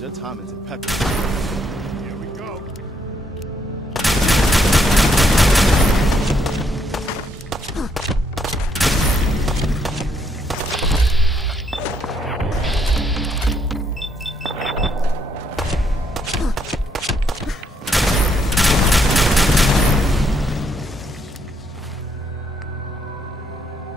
your time is impeccable.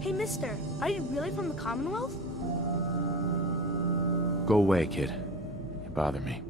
Hey, mister, are you really from the Commonwealth? Go away, kid. You bother me.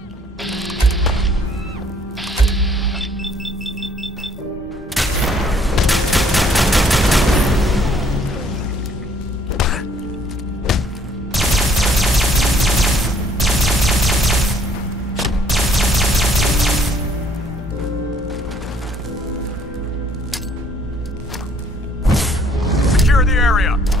area.